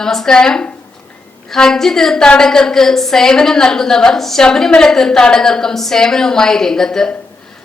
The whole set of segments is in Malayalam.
നമസ്കാരം. ഹജ്ജ് തീർത്ഥാടകർക്ക് സേവനം നൽകുന്നവർ ശബരിമല തീർത്ഥാടകർക്കും സേവനവുമായി രംഗത്ത്.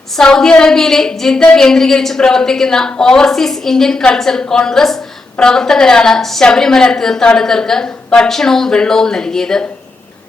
സൗദി അറേബ്യയിലെ ജിദ്ദ കേന്ദ്രീകരിച്ച് പ്രവർത്തിക്കുന്ന ഓവർസീസ് ഇന്ത്യൻ കൾച്ചർ കോൺഗ്രസ് പ്രവർത്തകരാണ് ശബരിമല തീർത്ഥാടകർക്ക് ഭക്ഷണവും വെള്ളവും നൽകിയത്.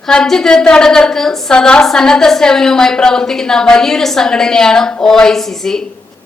ഹജ്ജ് തീർത്ഥാടകർക്ക് സദാ സന്നദ്ധ സേവനവുമായി പ്രവർത്തിക്കുന്ന വലിയൊരു സംഘടനയാണ് ഒ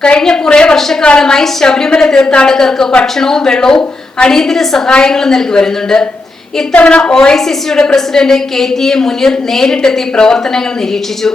കഴിഞ്ഞ കുറെ വർഷക്കാലമായി ശബരിമല തീർത്ഥാടകർക്ക് ഭക്ഷണവും വെള്ളവും അടിയന്തര സഹായങ്ങൾ നൽകി വരുന്നുണ്ട്. ഇത്തവണ ഒ ഐ സി സിയുടെ president K T A Muneer നേരിട്ടെത്തി പ്രവർത്തനങ്ങൾ നിരീക്ഷിച്ചു.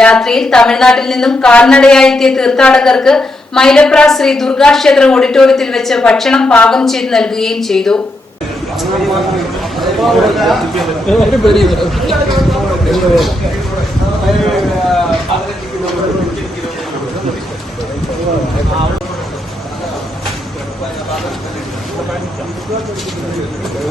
രാത്രിയിൽ തമിഴ്നാട്ടിൽ നിന്നും കാൽനടയായി എത്തിയ തീർത്ഥാടകർക്ക് മൈലപ്ര ശ്രീ ദുർഗാക്ഷേത്ര ഓഡിറ്റോറിയത്തിൽ വെച്ച് ഭക്ഷണം പാകം ചെയ്ത് നൽകുകയും ചെയ്തു.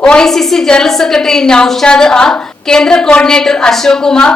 O I C C general secretary Naushad R കേന്ദ്ര coordinator Ashok Kumar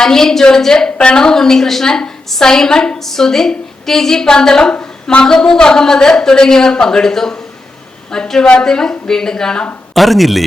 Aniyan George Pranav Unnikrishnan Simon Sudhin T G Pandalam Mahboob Ahmed തുടങ്ങിയവർ പങ്കെടുത്തു. മറ്റൊരു വാർത്തയുമായി വീണ്ടും കാണാം. അറിഞ്ഞില്ലേ?